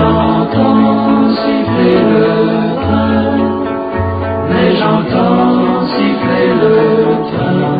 j'entends siffler le train, mais j'entends siffler le train,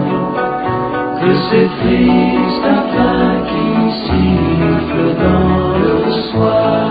que c'est triste un train qui siffle dans le soir.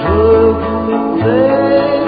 Je pouvais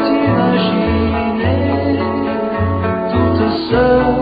t'imaginer toute seule,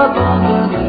abandonnée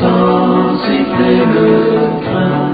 j'entends siffler le train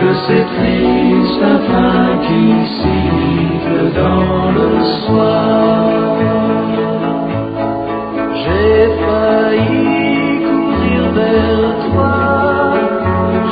que c'est triste un train qui siffle dans le soir. J'ai failli courir vers toi,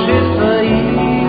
j'ai failli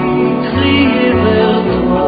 crier vers toi.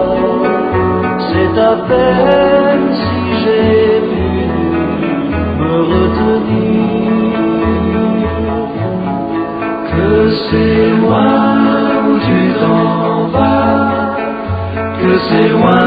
C'est à peine si j'ai pu me retenir que c'est loin où tu t'en vas, que c'est loin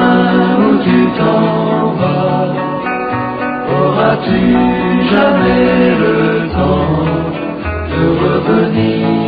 où tu t'en vas. Auras-tu jamais le temps de revenir?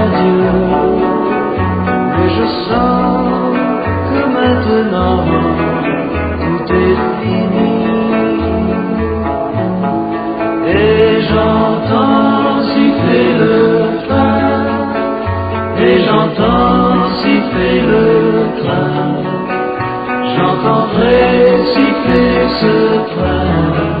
J'entendrai siffler ce train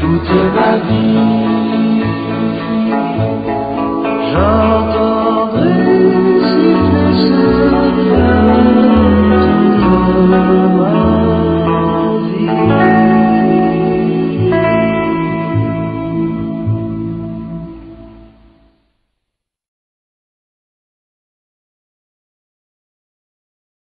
toute ma vie.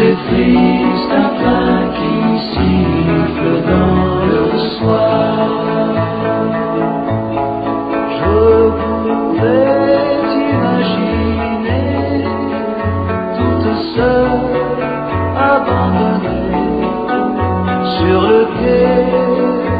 C'est triste un train qui siffle dans le soir. Je pouvais t'imaginer toute seule, abandonnée sur le quai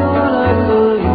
dans la rue,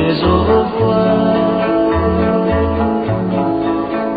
et au revoir.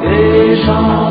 Et j'entends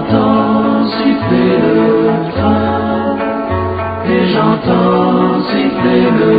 j'entends siffler le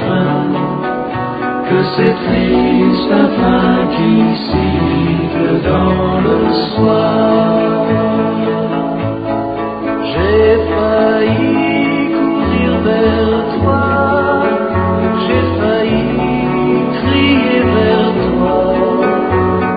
train, que c'est triste un train qui siffle dans le soir. J'ai failli courir vers toi, j'ai failli crier vers toi.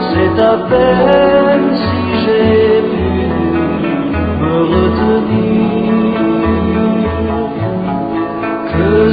C'est à peine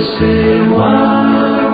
c'est loin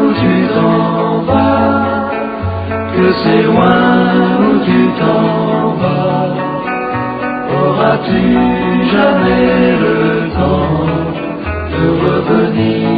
où tu t'en vas, que c'est loin où tu t'en vas. Auras-tu jamais le temps de revenir?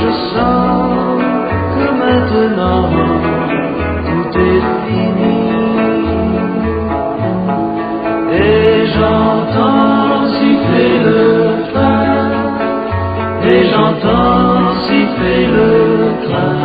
je sens que maintenant tout est fini. Et j'entends siffler le train, et j'entends siffler le train,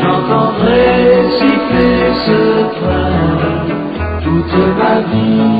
j'entendrai siffler ce train toute ma vie.